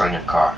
destroying a car.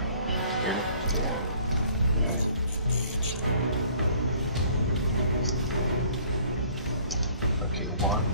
Okay, one,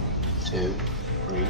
two, three.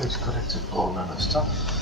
Good, collected oh, all none of stuff.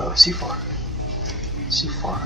Oh, C4. C4.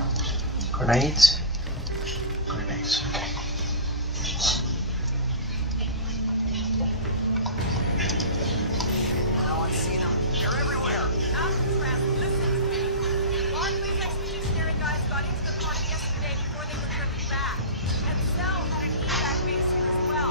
Grenades. Grenades,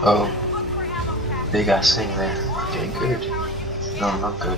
Oh. oh. Look for ammo packs. Big ass thing there. Okay, good. No, not good.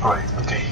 Alright, okay.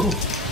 Ooh.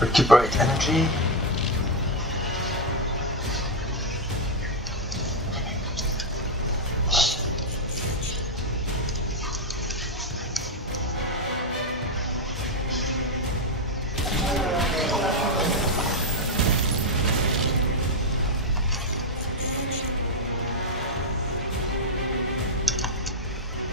Recuperate energy.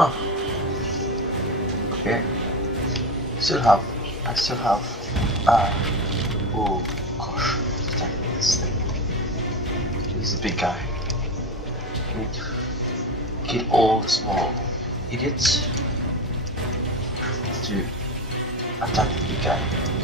Huh. Okay. Still have. I still have. Uh. Oh gosh. This thing. He's the big guy. We need to kill all the small idiots to attack the big guy.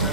Okay,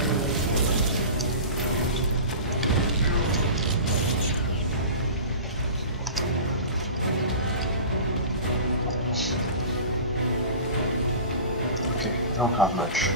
I don't have much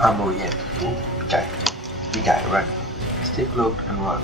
ammo yet. Big guy. Big guy, run. Stay cloaked and run.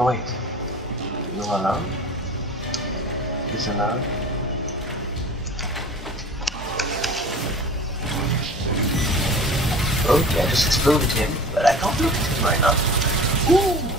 Oh wait. You alone? He's alone? Okay, I just exploded him, but I can't look at him right now. Ooh!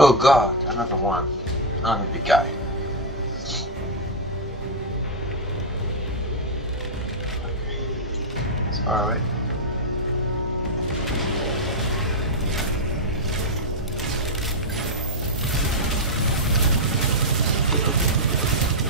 Oh god, another one. Another big guy. It's.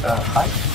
Uh? Hi?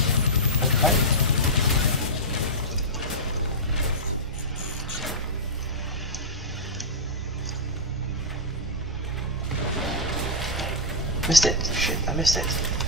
Missed it. Shit, I missed it.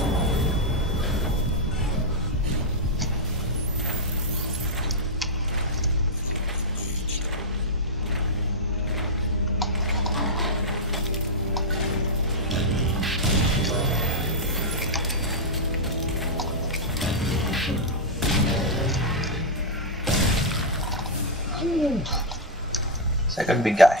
Second big guy.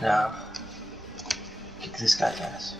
Now, kick this guy's ass.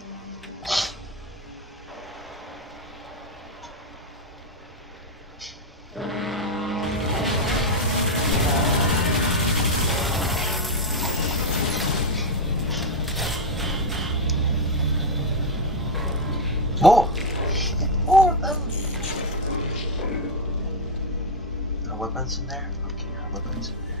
Weapons in there? Okay, no weapons in there.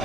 Uh,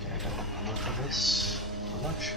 okay, I got one more for this. How much?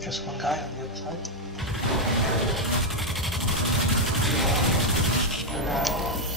Just one guy on the other side?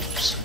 Oops.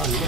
Oh, you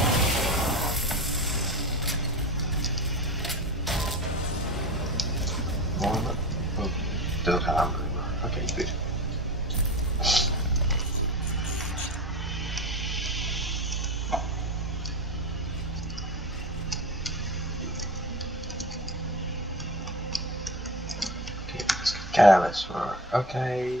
careless for okay.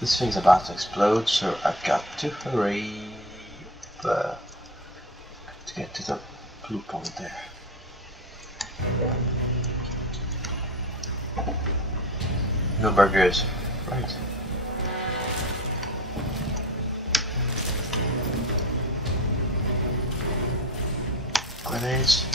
This thing's about to explode, so I've got to hurry to get to the blue point there. No burgers. Right. Grenades.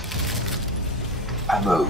Ammo.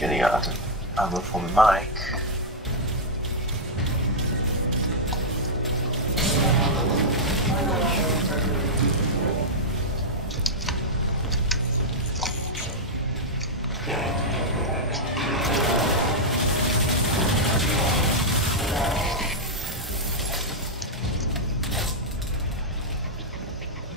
Getting out of ammo for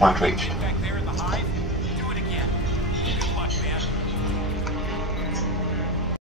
my mic.